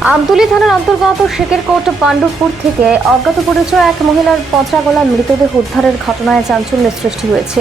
আমতুলি থানার অন্তর্গত শেকেরকোট পাণ্ডবপুর থেকে অজ্ঞাত পরিচয় এক মহিলার পচা গলা মৃতদেহ উদ্ধারের ঘটনায় চাঞ্চল্যের সৃষ্টি হয়েছে।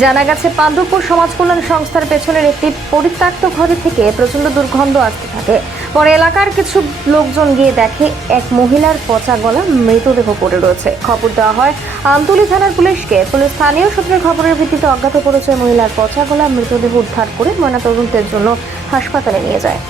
জানা গেছে, পাণ্ডবপুর সমাজ কল্যাণ সংস্থার পেছনের একটি পরিত্যক্ত ঘরে থেকে প্রচণ্ড দুর্গন্ধ আসতে থাকে। পরে এলাকার কিছু লোকজন গিয়ে দেখে এক মহিলার পচা গলা মৃতদেহ পড়ে রয়েছে। খবর দেওয়া হয়, আমতুলি থানার পুলিশকে পুলিশ স্থানীয় সূত্রের খবরের ভিত্তিতে অজ্ঞাত পরিচয় মহিলার পচা গলা মৃতদেহ উদ্ধার করে ময়নাতদন্তের জন্য হাসপাতালে নিয়ে যায়।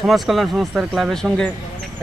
সমাজ কল্যাণ সংস্থার ক্লাবের সঙ্গে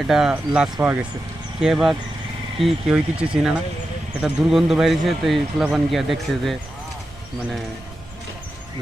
এটা লাশ পাওয়া গেছে। কে বা কি কেউই কিছু চিনে না। এটা দুর্গন্ধ বাইরেছে তো এই ফুলাপান গিয়া দেখছে যে মানে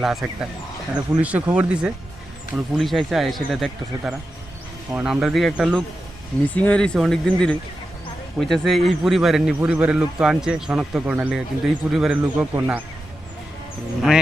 লাশ একটা। এটা পুলিশে খবর দিছে। কোনো পুলিশ আইসে আয় সেটা দেখতেছে তারা। কারণ আমরা দিকে একটা লোক মিসিং হয়ে রয়েছে অনেক দিন ধরে। কইতাছে এই পরিবারের নি পরিবারের লোক তো আনছে শনাক্তকরণের লেগে কিন্তু এই পরিবারের লোকও কো না। মানে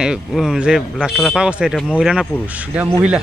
যে লাশটা পাওয়া গেছে এটা মহিলা না পুরুষ? এটা মহিলা।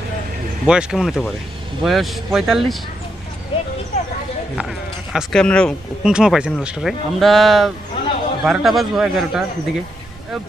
বয়স কেমন হতে পারে? বয়স পঁয়তাল্লিশ। আজকে আপনারা কোন সময় পাইছেন লাস্টারে? আমরা বারোটা বাজবো এগারোটা এদিকে।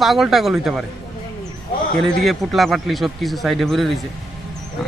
পাগল টাগল হইতে পারে। গেলে দিকে পুটলা পাটলি সব কিছু সাইডে ভরে রয়েছে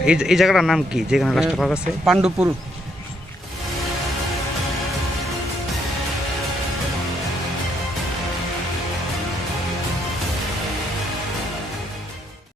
এই এই জায়গাটার নাম কি? যেখানে লাস্টার পাওয়া গেছে? পাণ্ডবপুর